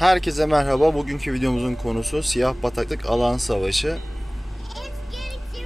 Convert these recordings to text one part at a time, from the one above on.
Herkese merhaba. Bugünkü videomuzun konusu Siyah Bataklık Alan Savaşı.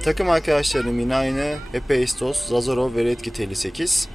Takım arkadaşlarım yine aynı Hephaistos, Zazarov ve Redkit 58.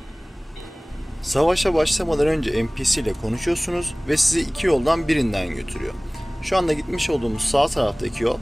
Savaşa başlamadan önce NPC ile konuşuyorsunuz ve sizi iki yoldan birinden götürüyor. Şu anda gitmiş olduğumuz sağ taraftaki yol,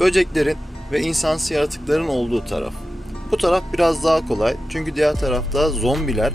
böceklerin ve insansı yaratıkların olduğu taraf. Bu taraf biraz daha kolay çünkü diğer tarafta zombiler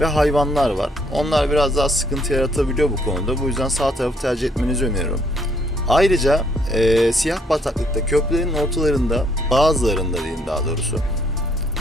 ve hayvanlar var. Onlar biraz daha sıkıntı yaratabiliyor bu konuda. Bu yüzden sağ tarafı tercih etmenizi öneriyorum. Ayrıca eee, siyah bataklıkta köprülerin ortalarında bazılarında diyeyim daha doğrusu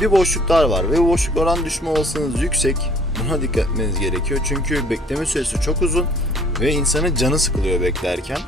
bir boşluklar var ve boşluk oran düşme olasılığınız yüksek. Buna dikkat etmeniz gerekiyor çünkü bekleme süresi çok uzun ve insanın canı sıkılıyor beklerken.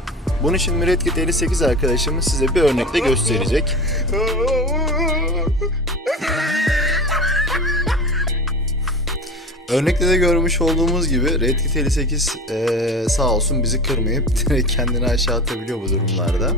Bunun için Redkit 58 arkadaşımız size bir örnekle gösterecek. Örnekte de görmüş olduğumuz gibi Redkit 58 eee, sağ olsun bizi kırmayıp direkt kendini aşağı atabiliyor bu durumlarda.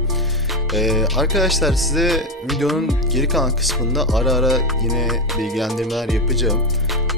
Eee, arkadaşlar size videonun geri kalan kısmında ara ara yine bilgilendirmeler yapacağım.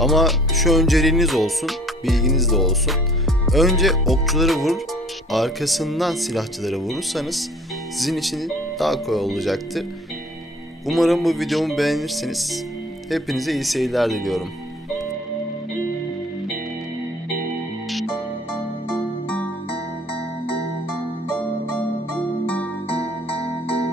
Ama şu önceliğiniz olsun, bilginiz de olsun. Önce okçuları vur, arkasından silahçıları vurursanız sizin için daha kolay olacaktır. Umarım bu videomu beğenirsiniz. Hepinize iyi seyirler diliyorum.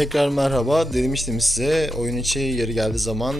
Tekrar merhaba. Demiştim size oyun içi yeri geldiği zaman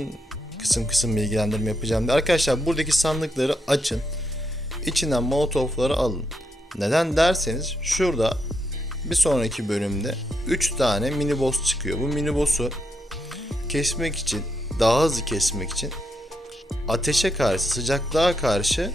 kısım kısım bilgilendirme yapacağım diye. Arkadaşlar buradaki sandıkları açın. İçinden molotofları alın. Neden derseniz şurada bir sonraki bölümde 3 tane mini boss çıkıyor. Bu mini boss'u kesmek için, daha hızlı kesmek için ateşe karşı, sıcaklığa karşı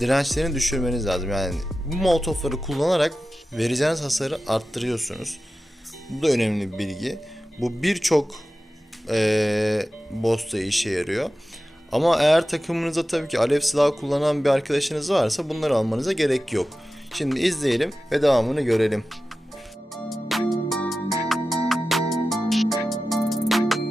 dirençlerini düşürmeniz lazım. Yani bu molotofları kullanarak vereceğiniz hasarı arttırıyorsunuz. Bu da önemli bir bilgi. Bu birçok eee boss'ta işe yarıyor. Ama eğer takımınızda tabii ki alev silahı kullanan bir arkadaşınız varsa bunları almanıza gerek yok. Şimdi izleyelim ve devamını görelim.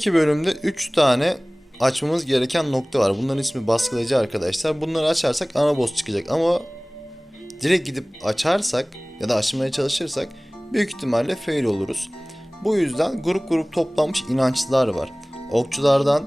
Şimdiki bölümde 3 tane açmamız gereken nokta var. Bunların ismi baskılayıcı arkadaşlar. Bunları açarsak ana boss çıkacak ama direkt gidip açarsak ya da açmaya çalışırsak büyük ihtimalle fail oluruz. Bu yüzden grup grup toplanmış inançlılar var. Okçulardan,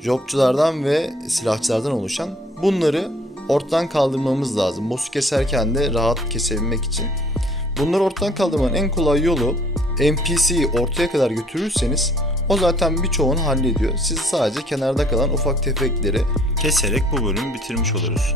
jobçulardan ve silahçılardan oluşan bunları ortadan kaldırmamız lazım. Boss'u keserken de rahat kesebilmek için. Bunları ortadan kaldırmanın en kolay yolu NPC'yi ortaya kadar götürürseniz o zaten birçoğunu hallediyor. Siz sadece kenarda kalan ufak tefekleri keserek bu bölümü bitirmiş oluruz.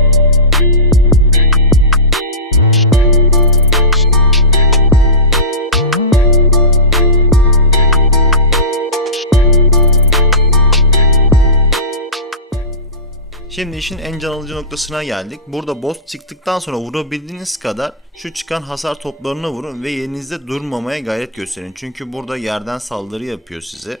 Şimdi işin en can alıcı noktasına geldik. Burada boss çıktıktan sonra vurabildiğiniz kadar şu çıkan hasar toplarına vurun ve yerinizde durmamaya gayret gösterin. Çünkü burada yerden saldırı yapıyor size.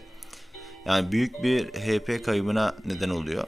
Yani büyük bir HP kaybına neden oluyor.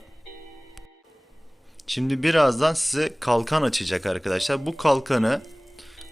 Şimdi birazdan size kalkan açacak arkadaşlar. Bu kalkanı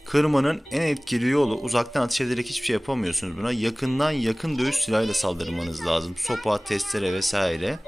kırmanın en etkili yolu uzaktan ateş ederek hiçbir şey yapamıyorsunuz buna. Yakından yakın dövüş silahıyla saldırmanız lazım. Sopa, testere vesaire.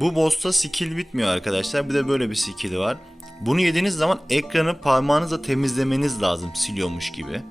Bu boss'ta skill bitmiyor arkadaşlar. Bir de böyle bir skill var. Bunu yediğiniz zaman ekranı parmağınızla temizlemeniz lazım siliyormuş gibi.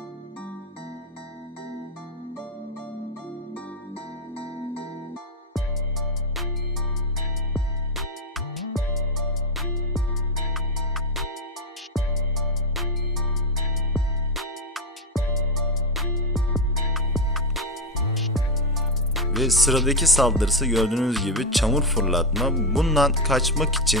Ve sıradaki saldırısı gördüğünüz gibi çamur fırlatma. Bundan kaçmak için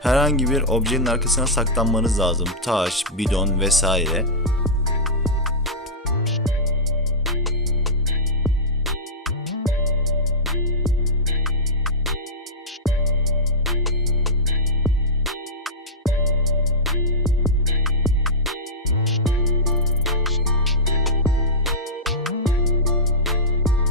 herhangi bir objenin arkasına saklanmanız lazım. Taş, bidon vesaire.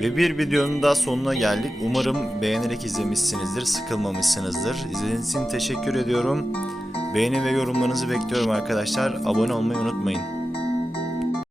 Ve bir videonun daha sonuna geldik. Umarım beğenerek izlemişsinizdir, sıkılmamışsınızdır. İzlediğiniz için teşekkür ediyorum. Beğeni ve yorumlarınızı bekliyorum arkadaşlar. Abone olmayı unutmayın.